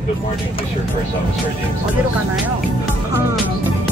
Good morning. This is your first officer named 어디로 가나요? 아,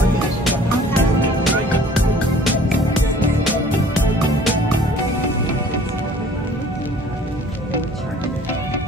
어디 가시죠?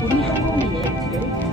우리 항공인의 틀을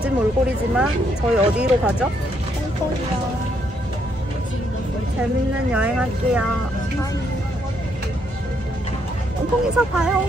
거짓 몰골이지만 저희 어디로 가죠? 홍콩이요. 재밌는 여행 할게요. 홍콩에서 봐요.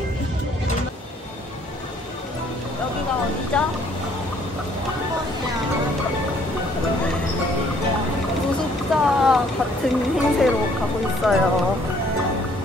여기가 어디죠? 노숙자 같은 행세로 가고 있어요.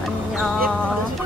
안녕.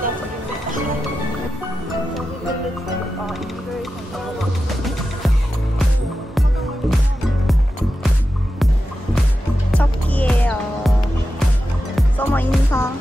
인사.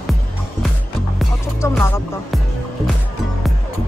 아, 초점 나갔다.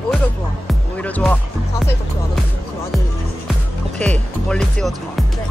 오히려 좋아. 오히려 좋아. 자세히 잡지 않았어. 아니, 오케이. 멀리 찍어줘. 네.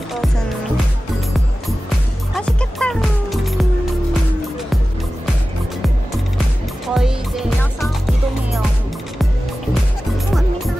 이것은 맛있겠다. 저희 이제 야상 이동해요. 이동합니다.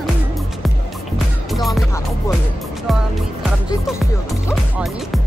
이동합니다. 어, 뭐야, 이거. 이동합니다. 사람 찔터 스튜어였어? 아니.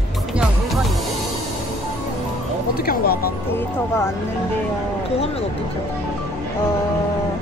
어, 어떻게 한 거야, 아까? 데이터가 안 는데요. 그 화면 어떻게 해? 어,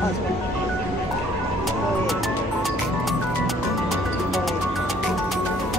아, 저.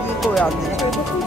이거, 이거 왜안 돼? 이거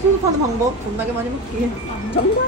수습하는 방법 겁나게 많이 먹기. 정답.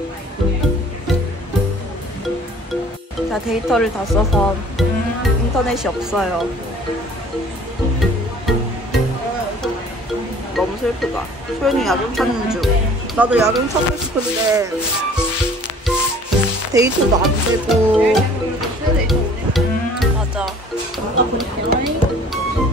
맛있어요. 자, 데이터를 다 써서 인터넷이 없어요. 너무 슬프다. 소연이 야경 찾는 중. 나도 야경 찾고 싶은데 데이터도 안 되고. 맞아.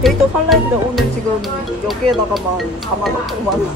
데이터 살라 했는데 오늘 지금 여기에다가만 4만 원, 5만 원.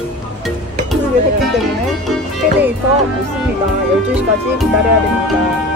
수습을 했기 때문에 새 데이터 못 씁니다. 12시까지 기다려야 됩니다.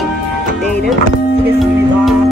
내일은 쓰겠습니다.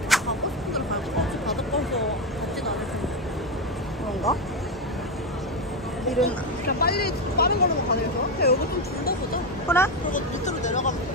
그런가? 그냥 빨리 빠른 걸로 가능해서 그냥 여기 좀 둘러보자. 그래? 그리고 밑으로 내려가면 돼.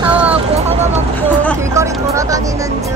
샤워하고 허가 먹고 길거리 돌아다니는 중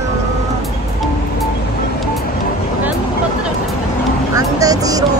안되지롱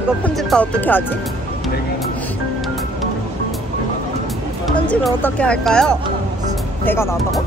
이거 편집 다 어떻게 하지? 편집을 어떻게 할까요? 내가 나다고?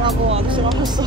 라고 안 싫어했어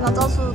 나자수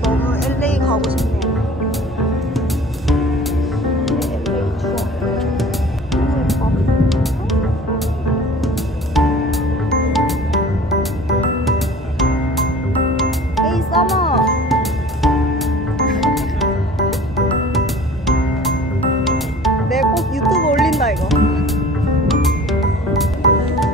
Come on.